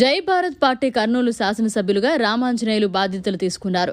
జై భారత్ పార్టీ కర్నూలు శాసనసభ్యులుగా రామాంజనేయులు బాధ్యతలు తీసుకున్నారు.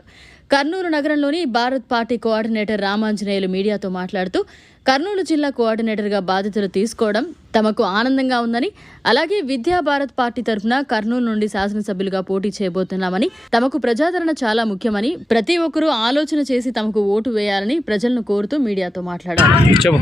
కర్నూలు నగరంలోని భారత్ పార్టీ కోఆర్డినేటర్ రామాంజనేయులు మీడియాతో మాట్లాడుతూ కర్నూలు జిల్లా కోఆర్డినేటర్గా బాధ్యతలు తీసుకోవడం తమకు ఆనందంగా ఉందని అలాగే విద్యా భారత్ పార్టీ తరఫున కర్నూలు నుండి శాసనసభ్యులుగా పోటీ చేయబోతున్నామని తమకు ప్రజాదరణ చాలా ముఖ్యమని ప్రతి ఒక్కరూ ఆలోచన చేసి తమకు ఓటు వేయాలని ప్రజలను కోరుతూ మీడియాతో మాట్లాడారు.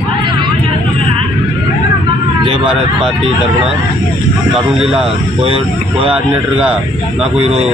జయ భారత్ పార్టీ తరఫున కర్నూలు జిల్లా కోయ కోఆర్డినేటర్గా నాకు ఈరోజు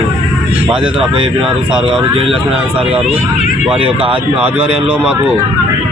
బాధ్యతలు అప్పచెప్పినారు సార్ గారు జేడి లక్ష్మీనారాయణ సార్ గారు. వారి యొక్క ఆధ్వర్యంలో మాకు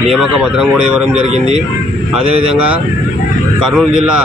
నియామక పత్రం కూడా ఇవ్వడం జరిగింది. అదేవిధంగా కర్నూలు జిల్లా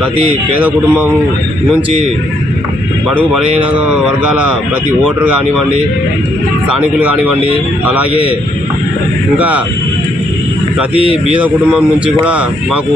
ప్రతి పేద కుటుంబం నుంచి బడుగు బలహీన వర్గాల ప్రతి ఓటర్ కానివ్వండి స్థానికులు కానివ్వండి అలాగే ఇంకా ప్రతి బీద కుటుంబం నుంచి కూడా మాకు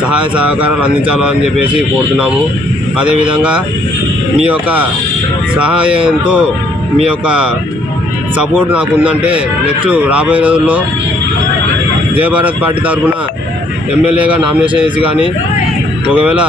సహాయ సహకారాలు అందించాలని చెప్పేసి కోరుతున్నాము. అదేవిధంగా మీ యొక్క సహాయంతో మీ యొక్క సపోర్ట్ నాకు ఉందంటే నెక్స్ట్ రాబోయే రోజుల్లో జయ భారత్ పార్టీ తరఫున ఎమ్మెల్యేగా నామినేషన్ చేసి కానీ ఒకవేళ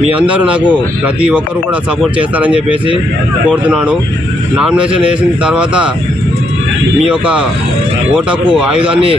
మీ అందరూ నాకు ప్రతి ఒక్కరు కూడా సపోర్ట్ చేస్తారని చెప్పేసి కోరుతున్నాను. నామినేషన్ వేసిన తర్వాత మీ యొక్క ఓటకు ఆయుధాన్ని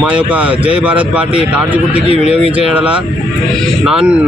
మా యొక్క జై భారత్ పార్టీ టార్చ్ గుర్తుకి వినియోగించే ఎడల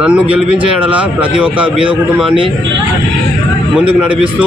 నన్ను గెలిపించే ఎడల ప్రతి ఒక్క బీద కుటుంబాన్ని ముందుకు నడిపిస్తూ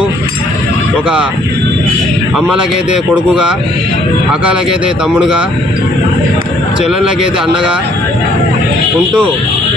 ఒక అమ్మలకైతే కొడుకుగా అక్కలకైతే తమ్ముడుగా చెల్లెళ్ళకైతే అన్నగా ఉంటూ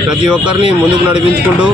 ప్రతి ఒక్కరిని ముందుకు నడిపించుకుంటూ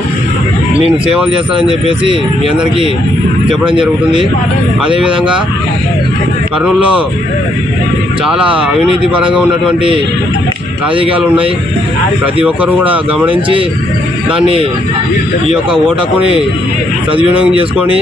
నేను సేవలు చేస్తానని చెప్పేసి మీ అందరికీ చెప్పడం జరుగుతుంది. అదేవిధంగా కర్నూలులో చాలా అవినీతి పరంగా ఉన్నటువంటి రాజకీయాలు ఉన్నాయి. ప్రతి ఒక్కరు కూడా గమనించి దాన్ని ఈ యొక్క ఓటకుని సద్వినియోగం చేసుకొని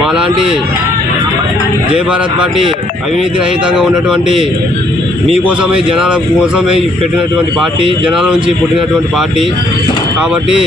మాలాంటి జై భారత్ పార్టీ అవినీతి రహితంగా ఉన్నటువంటి మీకోసమే జనాల కోసమే పెట్టినటువంటి పార్టీ జనాల నుంచి పుట్టినటువంటి పార్టీ. కాబట్టి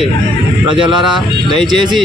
ప్రజలారా దయచేసి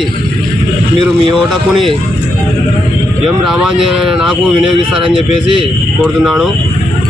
మీరు మీ ఓటకుని ఎం రామాంజనే నాకు వినియోగిస్తారని చెప్పేసి కోరుతున్నాను.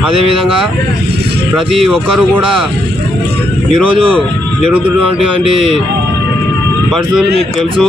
అదేవిధంగా ప్రతి ఒక్కరూ కూడా ఈరోజు జరుగుతున్నటువంటి పరిస్థితులు మీకు తెలుసు.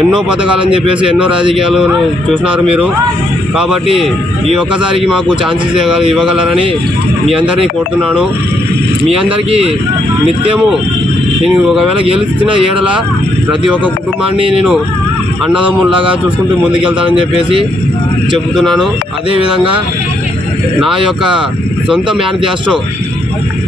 ఎన్నో పథకాలని చెప్పేసి ఎన్నో రాజకీయాలు చూసినారు మీరు. కాబట్టి ఈ ఒక్కసారికి మాకు ఛాన్సెస్ ఇవ్వగలరని మీ అందరినీ కోరుతున్నాను. మీ అందరికీ నిత్యము నేను ఒకవేళ గెలిచిన ఏడల ప్రతి ఒక్క కుటుంబాన్ని నేను అన్నదమ్ముల్లాగా చూసుకుంటూ ముందుకెళ్తానని చెప్పేసి చెబుతున్నాను. అదేవిధంగా నా యొక్క సొంత మేనిఫెస్టో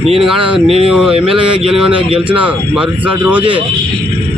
నేను కానీ నేను ఎమ్మెల్యేగా గెలిన గెలిచిన మరుసటి రోజే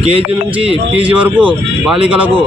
కేజీ నుంచి పీజీ వరకు బాలికలకు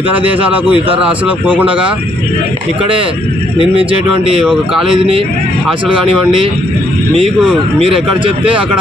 ఇతర దేశాలకు ఇతర రాష్ట్రాలకు పోకుండా ఇక్కడే నిర్మించేటువంటి ఒక కాలేజీని హాస్టల్ కానివ్వండి మీకు మీరు ఎక్కడ చెప్తే అక్కడ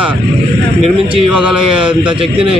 నిర్మించి ఇవ్వగలిగేంత శక్తిని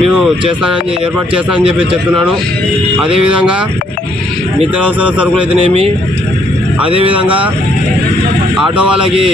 నేను చేస్తానని ఏర్పాటు చేస్తానని చెప్పి చెప్తున్నాను. అదేవిధంగా నిత్యావసర సరుకులు అయితేనేమి అదేవిధంగా ఆటో వాళ్ళకి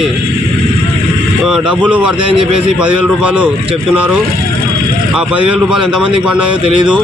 డబ్బులు పడతాయని చెప్పేసి పదివేల రూపాయలు చెప్తున్నారు. ఆ పదివేల రూపాయలు ఎంతమందికి పడినాయో తెలియదు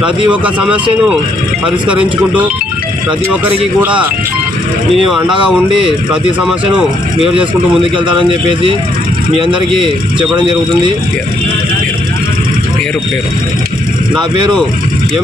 ప్రతి ఒక్క సమస్యను పరిష్కరించుకుంటూ ప్రతి ఒక్కరికి కూడా నేను అండగా ఉండి ప్రతి సమస్యను క్లియర్ చేసుకుంటూ ముందుకెళ్తానని చెప్పేసి మీ అందరికీ చెప్పడం జరుగుతుంది. పేరు పేరు. నా పేరు ఎం